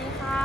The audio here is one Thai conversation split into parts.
ดีค่ะ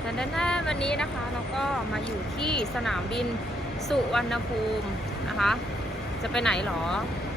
แต่แน่ๆวันนี้นะคะเราก็มาอยู่ที่สนามบินสุวรรณภูมินะคะ จะไปไหนหรอ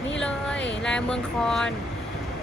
นี่เลยแลเมืองคอน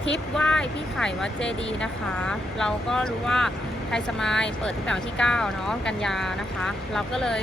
ทริปไหว้พี่ไข่วัดเจดีย์นะคะ เราก็รู้ว่าไทยสมายเปิดตั้งแต่วันที่9เนาะกันยานะคะ เราก็เลย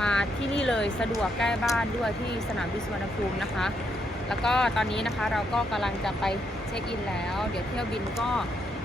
มาที่นี่เลยสะดวกใกล้บ้านด้วยที่สนามบินสุวรรณภูมินะคะ แล้วก็ตอนนี้นะคะเราก็กำลังจะไปเช็คอินแล้ว เดี๋ยวเที่ยวบินก็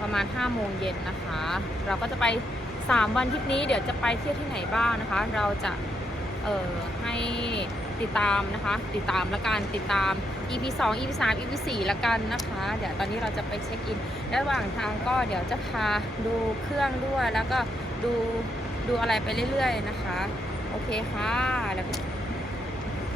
ประมาณ5โมงเย็นนะคะ เราก็จะไป 3 วันทริปนี้เดี๋ยวจะไปเที่ยวที่ไหนบ้างนะคะ เราจะเอ่อให้ติดตามนะคะ ติดตามละกันติดตาม EP 2 EP 3 EP 4ละกันนะคะ เดี๋ยวตอนนี้เราจะไปเช็คอินระหว่างทางก็เดี๋ยวจะพาดูเครื่องด้วยแล้วก็ดูดูอะไรไปเรื่อยๆนะคะ โอเคค่ะเดี๋ยวไป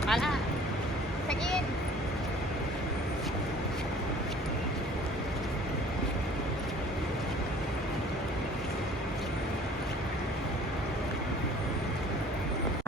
มาละเช็คอิน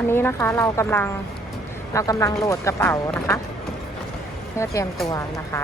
อันนี้นะคะเรากำลังเรากำลังโหลดกระเป๋านะคะ เพื่อเตรียมตัวนะคะ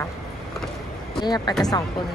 นี่ไปกันสองคน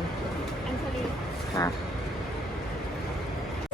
ค่ะ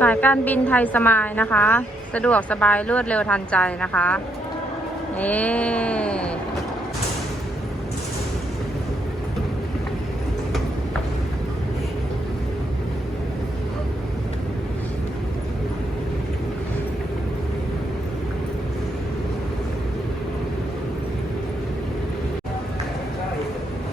สายการบินไทยสมายนะคะ สะดวกสบายรวดเร็วทันใจนะคะนี่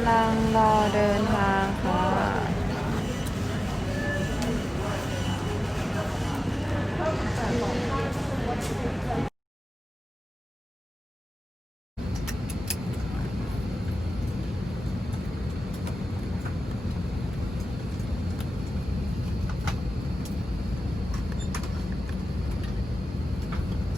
ำลังรอเดินทางค่ะ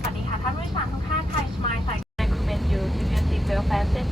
สวัสดีค่ะท่านผู้โดยสารทุกท่านไทยสมายสายการ recommend you to use seat belt fasten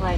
ไว้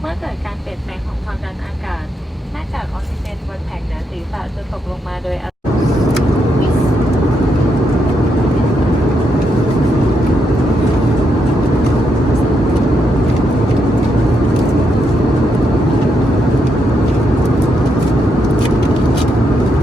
เมื่อเกิดการเปลี่ยนแปลงของความดันอากาศหนื่จากออกซิเจนบนแผ่นหนาศีรษะจะตกลงมาโดยอัตโนมัติ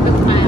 ตึกมา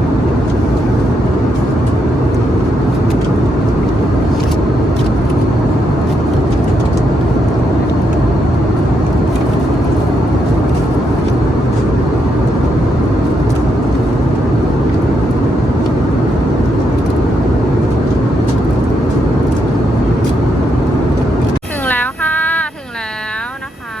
ถึงแล้วค่ะ ถึงแล้วนะคะ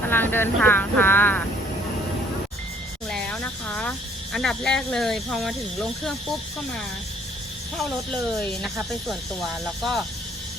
กำลังเดินทางค่ะ ถึงแล้วนะคะับแรกเลย พอมาถึงลงเครื่องปุ๊บก็มาเช่ารถเลยนะคะ เป็นส่วนตัวแล้วก็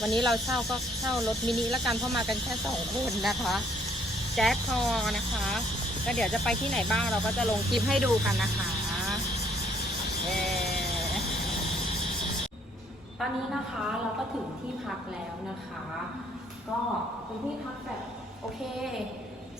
วันนี้เราเช่าก็เช่ารถมินิละกันเพราะมากันแค่สองคนนะคะ แจ็คพอนะคะก็เดี๋ยวจะไปที่ไหนบ้างเราก็จะลงคลิปให้ดูกันนะคะตอนนี้นะคะเราก็ถึงที่พักแล้วนะคะ ก็เป็นที่พักแบบโอเค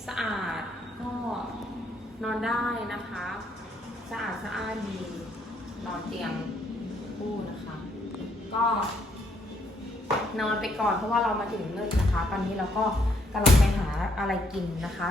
สะอาดก็นอนได้นะคะ สะอาดสะอาดดี นอนเตียงคู่นะคะ ก็ นอนไปก่อนเพราะว่าเรามาถึงเนิ่นนะคะ ตอนนี้เราก็กำลังไปหาอะไรกินนะคะ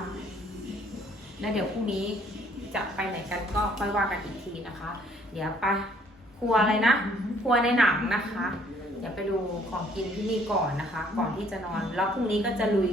แล้วเดี๋ยวพรุ่งนี้จะไปไหนกันก็ค่อยว่ากันอีกทีนะคะ เดี๋ยวไปครัวอะไรนะครัวในหนังนะคะเดี๋ยวไปดูของกินที่นี่ก่อนนะคะ ก่อนที่จะนอน แล้วพรุ่งนี้ก็จะลุย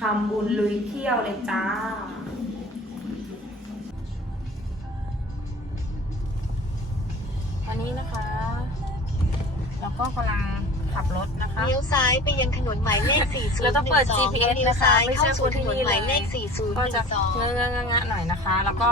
ทำบุญลุยเที่ยวเลยจ้า นนี้นะคะเราก็กำลังขับรถนะคะ เลี้ยวซ้ายไปยังถนนหมายเลข40เราต้องเปิด GPS เลี้ยวซ้ายนะคะไม่ใช่เข้าสู่ถนนหมายเลขก็จะ4012เงอะงะๆหน่อยนะคะ แล้วก็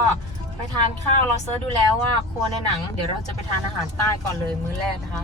ไปทานข้าวเราเซิร์ชดูแล้วว่าครัวในหนัง เดี๋ยวเราจะไปทานอาหารใต้ก่อนเลยมื้อแรกนะคะ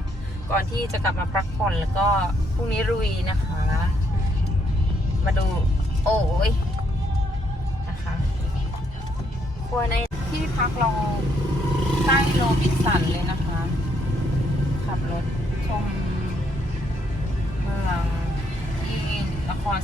ก่อนที่จะกลับมาพักผ่อนแล้วก็พรุ่งนี้รุยนะคะ มาดูโอ้ยรัวในที่พักเรา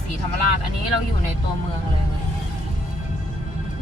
ศรีธรรมราช อันนี้เราอยู่ในตัวเมืองเลย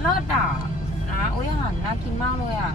เลิศอะนะอุ้ยอาหารน่ากินมากเลยอะ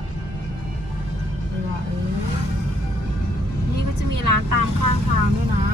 เออเออนี่ก็จะมีร้านตามข้างทางด้วยนะ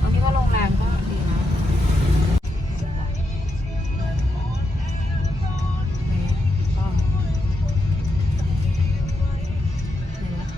ตรงนี้ก็โรงแรมก็ดีนะนี่ก็นี่นะ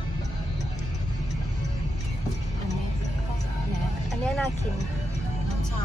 อันนี้ก็เนี่ยอันนี้น่ากินน้ำชา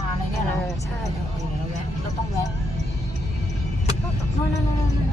อะไรเนี่ยเหรอเออใช่เดี๋ยวเราแวะเราต้องแวะนู่นนู่นนู่นนู่น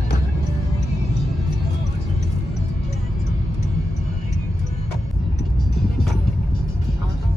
เอาต้อง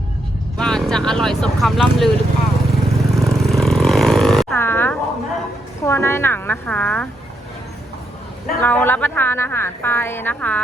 ว่าจะอร่อยสมคำล่ำลือหรือเปล่าคะครัวในหนังนะคะ เรารับประทานอาหารไปนะคะ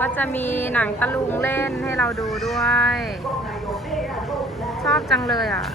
ก็จะมีหนังตะลุงเล่นให้เราดูด้วย ชอบจังเลยอะ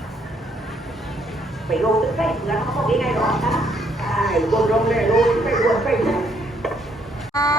ค่ะ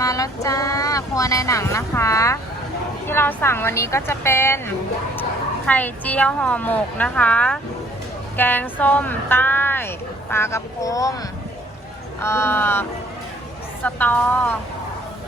มาแล้วจ้าครัวในหนังนะคะ ที่เราสั่งวันนี้ก็จะเป็นไข่เจียวห่อหมกนะคะ แกงส้มใต้ปลากระพงเอ่อสตอ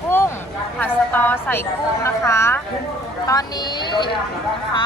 กุ้งผัดสตอใส่กุ้งนะคะ ตอนนี้นะคะ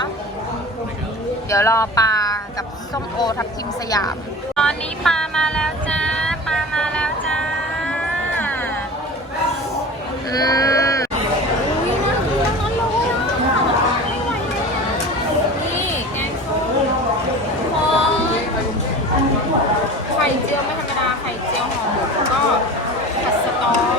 เดี๋ยวรอปลา กับส้มโอทับทิมสยาม ตอนนี้ปลามาแล้ว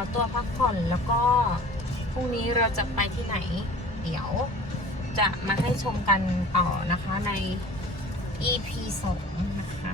อตัวพักผ่อนแล้วก็พรุ่งนี้เราจะไปที่ไหน เดี๋ยวจะมาให้ชมกันต่อนะคะใน EP 2นะคะ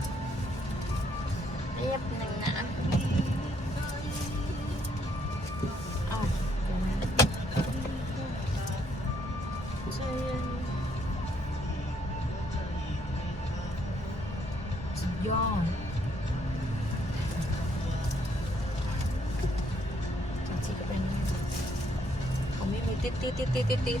ีติดติดติดติดติดติด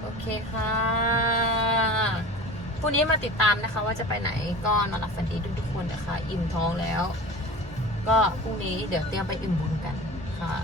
โอเคค่ะพรุ่งนี้มาติดตามนะคะ ว่าจะไปไหนก็นอนหลับฝันดีทุกๆคนนะคะ อิ่มท้องแล้ว ก็พรุ่งนี้เดี๋ยวเตรียมไปอิ่มบุญกันค่ะ